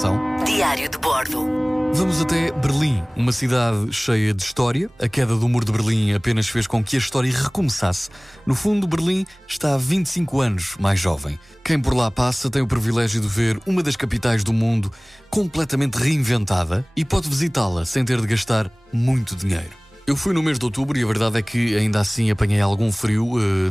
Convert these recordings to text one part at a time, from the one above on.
Atenção. Diário de bordo. Vamos até Berlim, uma cidade cheia de história. A queda do muro de Berlim apenas fez com que a história recomeçasse. No fundo, Berlim está 25 anos mais jovem. Quem por lá passa tem o privilégio de ver uma das capitais do mundo completamente reinventada e pode visitá-la sem ter de gastar muito dinheiro. Eu fui no mês de outubro e a verdade é que ainda assim apanhei algum frio, eh,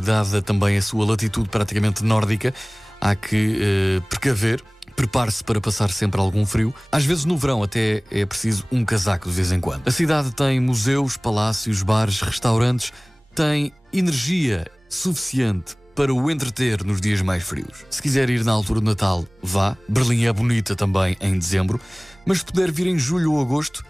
dada também a sua latitude praticamente nórdica. Há que eh, precaver prepare-se para passar sempre algum frio. Às vezes no verão até é preciso um casaco de vez em quando. A cidade tem museus, palácios, bares, restaurantes, tem energia suficiente para o entreter nos dias mais frios. Se quiser ir na altura do Natal, vá. Berlim é bonita também em dezembro, mas se puder vir em julho ou agosto,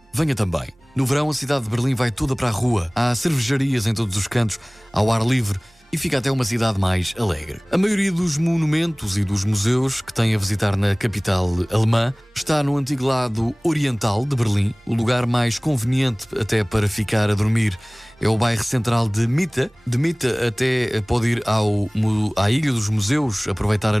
venha também. No verão, a cidade de Berlim vai toda para a rua. Há cervejarias em todos os cantos, ao ar livre e fica até uma cidade mais alegre. A maioria dos monumentos e dos museus que tem a visitar na capital alemã está no antigo lado oriental de Berlim, o lugar mais conveniente até para ficar a dormir é o bairro central de Mita. De Mita até pode ir ao, à Ilha dos Museus, aproveitar a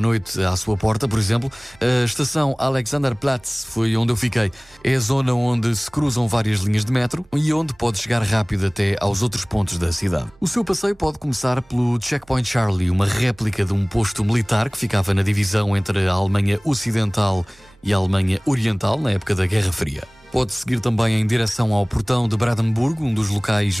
noite à sua porta, por exemplo. A estação Alexanderplatz foi onde eu fiquei. É a zona onde se cruzam várias linhas de metro e onde pode chegar rápido até aos outros pontos da cidade. O seu passeio pode começar pelo Checkpoint Charlie, uma réplica de um posto militar que ficava na divisão entre a Alemanha Ocidental e a Alemanha Oriental na época da Guerra Fria. Pode seguir também em direção ao portão de Brandenburgo, um dos locais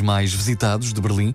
mais visitados de Berlim.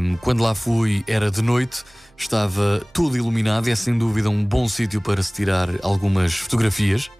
Um, quando lá fui, era de noite, estava tudo iluminado e é sem dúvida um bom sítio para se tirar algumas fotografias.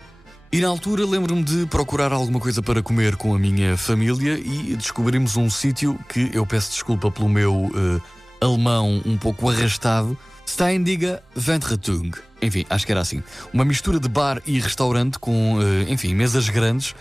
E na altura lembro-me de procurar alguma coisa para comer com a minha família e descobrimos um sítio que eu peço desculpa pelo meu uh, alemão um pouco arrastado, Steindiga Ventretung. Enfim, acho que era assim. Uma mistura de bar e restaurante com, eh, enfim, mesas grandes.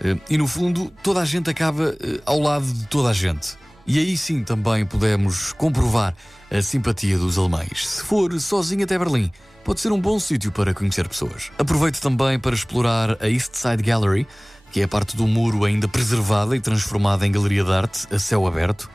Eh, e no fundo, toda a gente acaba eh, ao lado de toda a gente. E aí sim também podemos comprovar a simpatia dos alemães. Se for sozinho até Berlim, pode ser um bom sítio para conhecer pessoas. Aproveito também para explorar a East Side Gallery, que é a parte do muro ainda preservada e transformada em galeria de arte a céu aberto.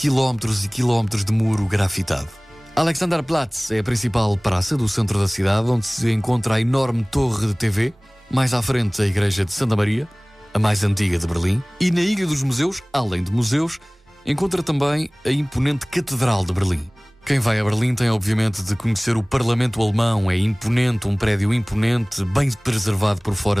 Quilómetros e quilómetros de muro grafitado. Alexanderplatz é a principal praça do centro da cidade, onde se encontra a enorme torre de TV, mais à frente a igreja de Santa Maria, a mais antiga de Berlim, e na Ilha dos Museus, além de museus, encontra também a imponente Catedral de Berlim. Quem vai a Berlim tem obviamente de conhecer o Parlamento Alemão, é imponente, um prédio imponente, bem preservado por fora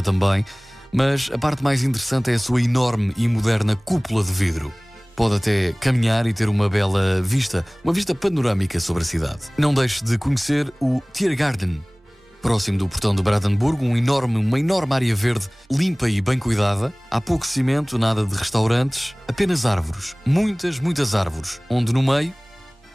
também, mas a parte mais interessante é a sua enorme e moderna cúpula de vidro. Pode até caminhar e ter uma bela vista, uma vista panorâmica sobre a cidade. Não deixe de conhecer o Tiergarten, próximo do portão de Brandenburgo, um enorme, uma enorme área verde, limpa e bem cuidada. Há pouco cimento, nada de restaurantes, apenas árvores. Muitas, muitas árvores, onde no meio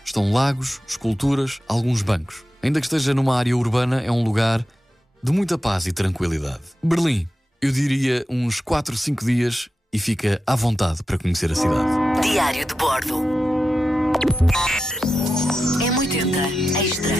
estão lagos, esculturas, alguns bancos. Ainda que esteja numa área urbana, é um lugar de muita paz e tranquilidade. Berlim, eu diria uns 4, 5 dias e fica à vontade para conhecer a cidade. Diário de bordo. M80 Extra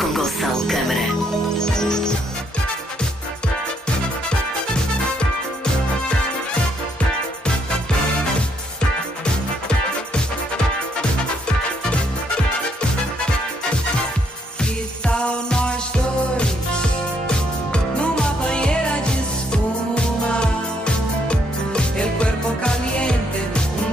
com Gonçalo Câmara.